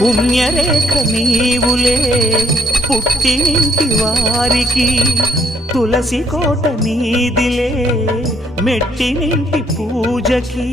పుణ్యరేఖ నీవులే పుట్టినింటి వారికి తులసి కోట నీదిలే మెట్టినింటి పూజకి.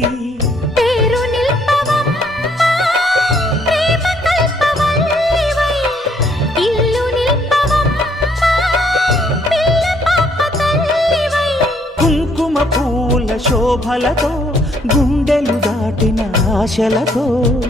కుంకుమ పూల శోభలతో గుండెలు దాటిన ఆశలతో.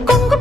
కొంగు